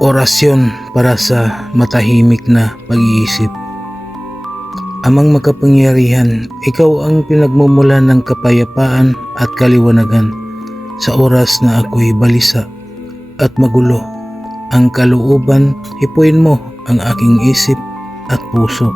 Orasyon para sa matahimik na pag-iisip. Amang makapangyarihan, ikaw ang pinagmumula ng kapayapaan at kaliwanagan sa oras na ako'y balisa at magulo. Ang kalooban, hipuin mo ang aking isip at puso.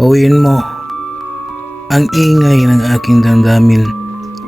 Pawiin mo ang ingay ng aking damdamin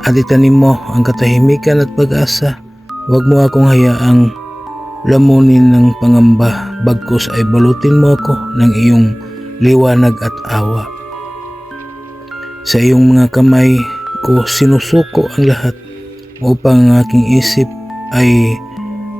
at itanim mo ang katahimikan at pag-asa. Huwag mo akong hayaang lamunin ng pangamba bagkus ay balutin mo ako ng iyong liwanag at awa. Sa iyong mga kamay ko sinusuko ang lahat upang ang aking isip ay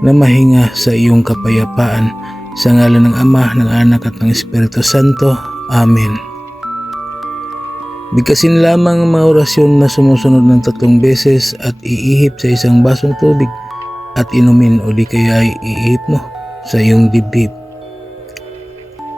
namahinga sa iyong kapayapaan sa ngalan ng Ama, ng Anak at ng Espiritu Santo. Amen. Bigkasin lamang ang mga orasyon na sumusunod ng tatlong beses at iihip sa isang basong tubig at inumin o di kaya ay iihip mo sa iyong dibdib.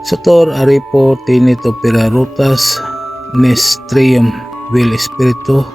Sator Aripo Tinito Pirarutas Nestrium Vil Espiritu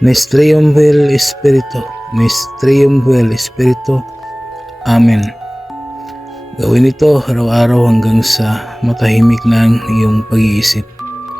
Nestrium Vil Espiritu Nestrium Vil Espiritu Amen. Gawin ito araw-araw hanggang sa matahimik na ang iyong pag-iisip.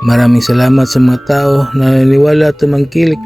Maraming salamat sa mga tao na naniniwala at tumangkilik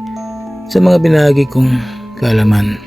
sa mga binahagi kong kaalaman.